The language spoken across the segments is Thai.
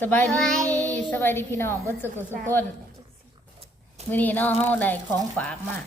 สบายดีสบายดีพี่น้องเบิ่สุขสุขคนมื้อนี้เนาะเฮาได้ของฝากมา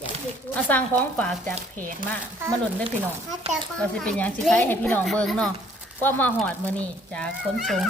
อยากเห็นเอาสั่งของฝากจากเพจมามาหล่นเด้อพี่น้องถ้าจะว่าสิเป็นหยังสิขายให้พี่น้องเบิ่งเนาะว่ามาหอดมื้อนี้จากขนส่ง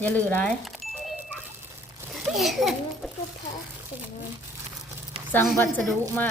อย่าลืมหลายประตูแพ้เป็นไงสั่งวัสดุมา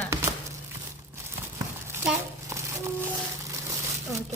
แล้โอเค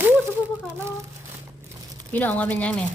อู้สุภาพบุรุษเนาะ พี่น้องว่าเป็นหยังเนี่ย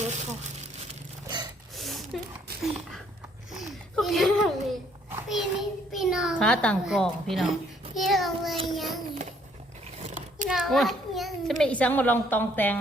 รถพอโอเคทางนี้ปีนี้ปีน้องขาตั้งกล้องพี่น้องพี่น้องเลยยังพี่น้องโอ้ยยังจะไม่อีสังมาลองตองแตง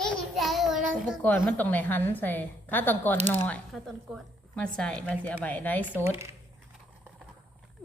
ยังใจอยู่แล้วอุปกรณ์มันต้องได้หันใส่ขาตั้งกอนน้อยข้าตอนกดมาใส่บาสิเอาไว้ได้สด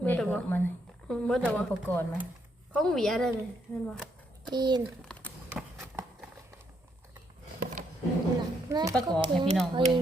เมื่อแต่ว่ามันเมื่อแต่ว่าอุปกรณ์มันของหวีอะไรเลยเห็นบ่กิน สิประกอบให้พี่น้องเบิ่ง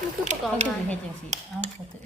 มันคือประกอบเขาคือมาสิเฮ็ดจังซี่เอ้าเขาถือ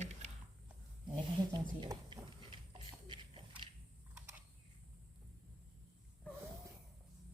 นี่เขาเฮ็ดจังซี่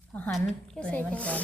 เขาหันตัวนี้มันก่อน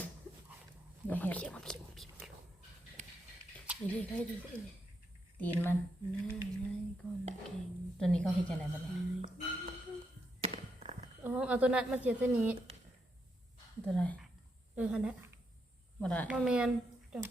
อย่าเฮ็ดเขียวเขียวเขียวเขียวนี่ดิใครดิตีนมัน น่าง่ายก่อนเก่งตัวนี้เขาเฮ็ดจังไดบัดนี้อ๋อเอาตัวนั้นมาเสียตัวนี้ตัวไหนเออคันนี้ บ่ได้มาแมนจัง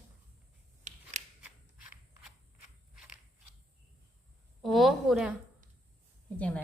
โอ้หูเดียวเฮ็ดจังได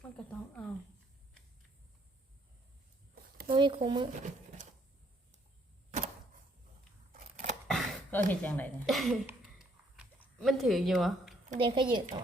มันก็ต้องเอาไม่มีคุ้มงเขาเฮ็ดจังไดเนี่ยมันถืออยู่วะเด็กก็ยืดเอา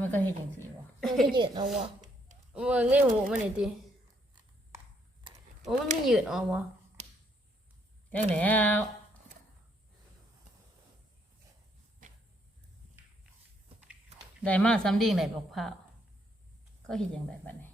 มันก็เฮ็ดจังซี่บ่เด็กก็ยืดเอาวะเมืองในหูมันไหนตี โอ้มันไม่ยืดออกวะจังแล้วได้มาซ้ำดิ่งได้บอกพร้าวเขาเฮ็ดจังไดบัดนี้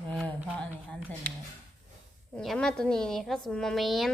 เออเพราะอันนี้หันใส่นี่เนี่ยมาตัวนี้นี่ก็สมอมเมน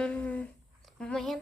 โมเมน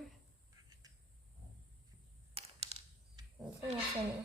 นี่ก็เนี่ยตัวนี้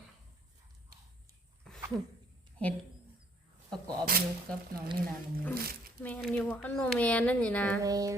เฮ็ด ประกอบอยู่กับน้องนี่นาลุงนี่แมนอยู่วะอันโนแมนนั่นนี่นะโมเมน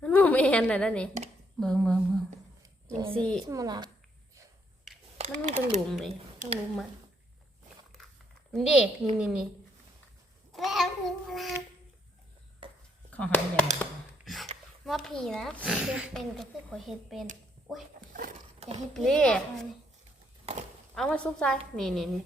อันโนแมนน่ะนั่นนี่เบิ่งเบิ่งเบิ่งจังสี่สมรักมันมีตั้งหลุมเลยตั้งหลุมอะนี่ดินี่นี่นี่แล้วสมรักเขาหันจังไดว่าผีนะเฮ็ดเป็นก็คือขอเฮ็ดเป็นอุ้ยจะเฮ็ดเป็นนี่เอามาซุกใส่นี่นี่นี่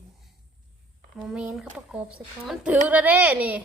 โมเมนเขาประกบสิก่อมันนถือแล้วเด้นี่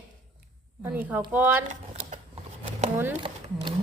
ตอนนี้เขาก่อนหมุนอืม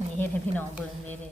นี่เฮ็ดให้พี่น้องเบิ่งเลยเด้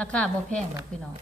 ราคาบ่แพงดอกพี่น้อง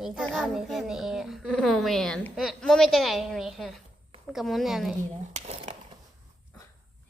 นี่คืออันนี้แค่นี้โนแมนอืมโมเมนต์จังไงนี่ฮะมันกับมุนเนี่ยนี่ดีแล้ว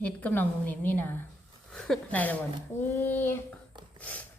เฮ็ดกับน้องนุ่มนิ่มนี่นะได้แล้วบ่นะนี่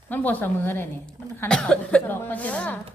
มันบ่เสมอเลยนี่ มันคันเขาบ่ถูกดอกเพราะฉะนั้นมัน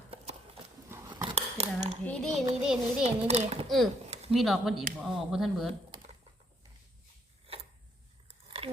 เพราะฉะนั้นมันเพนี่ดินี่ดินี่ดินี่ดิอืมมีดอกบ่ดีบ่เอาออกบ่ทันเบิด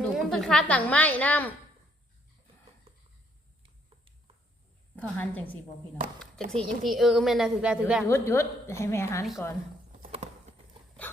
ลูกมันเป็นค้าต่างไม้น้เขาหันจังซี่บ่พี่น้องำจังสี่จังสี่เออแม่นนะถือได้ถือได้หยุดหยุดให้แม่หันก่อน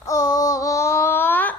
โอ้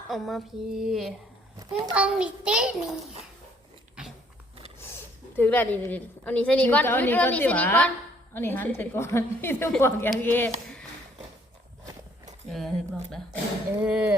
ออกมาพี่ มันต้องมีเต้นนี่ ถือได้ดีดีดีเอานี่ใส่นี่ก่อนเอานี่เอาก่อนนี่สิใส่นี่วะก่อนเอานี่หันใส่ก่อนนี่ต้องบอกอย่างเงี้เออนึกลอกแล้วเออ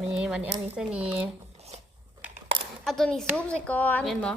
มีวันนี้เอานี่ใส่นี่เอาตัวนี้ซุปใส่ก่อนแม่นบ่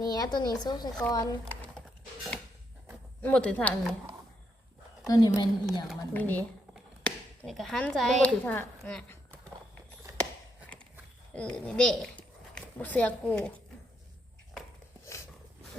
นี่เอาตัวนี้ซุปใส่ก่อนหมดถือทางนี่ตัวนี้มันอีหยังมันนี่ดีนี่ก็หั่นใส่หมดถือทางน่ะเออนี่เด็บุเสือกูอืมอืม แง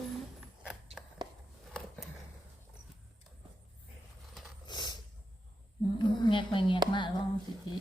กไปแงกมาลองสิพี่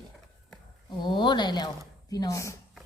โอ้ได้แล้ว พี่น้อง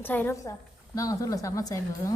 ใส่รถสับน้องเอาโทรศัพท์มาใส่เบิ่ง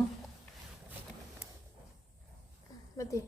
มาติ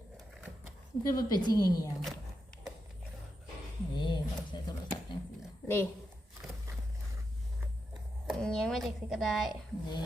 มันคือมันเป็นจริงอย่างเงี้ยนี่เราใส่โทรศัพท์จังซี่ล่ะนี่เงี้ยงมาจากสิก็ได้นี่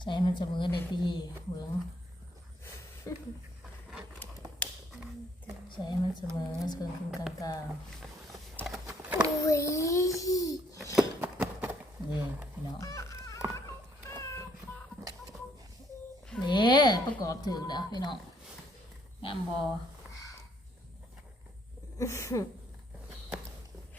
ใช้มันเสมอในที่เบิ่ง ใช้ให้มันเสมอเสมอคือกลางโอ้ยๆนี่พี่น้องนี่ประกอบถึงแล้วพี่น้องงามบอ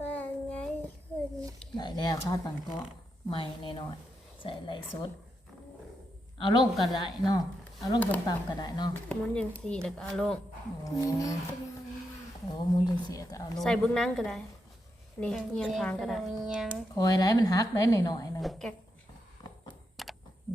ว่าไงคุณได้แล้วข้าวตังก็ใหม่แน่นอนใส่ไหลสด เอาลงก็ได้เนาะเอาลงตามๆก็ได้เนาะหมุนยังสี่แล้วก็เอาลงโอ้โหมุนจังสีก็เอาลงใส่เบื้องนั่งก็ได้ นี่เงียงทางก็ได้ยังคอยไรมันหักได้หน่อยๆหนึงแก๊ก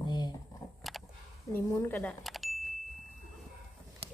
นี่นี่หมุนก็ได้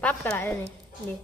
ปั๊บก็ได้เลยนี่นี่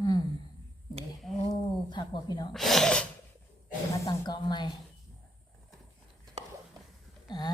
อืมนี่โอ้คักว่าพี่น้องมาตั้งกล้องใหม่อ่า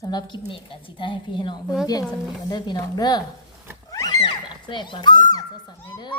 สำหรับคลิปนี้กันสิท้ายให้พี่ให้น้องเบิ่งเพียงสนุกกันเด้อพี่น้องเด้อฝากไลค์ฝากแชร์ฝากเลิกฝากซับสไครต์เด้อ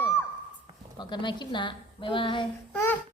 พบกันใหม่คลิปหน้าบ๊ายบาย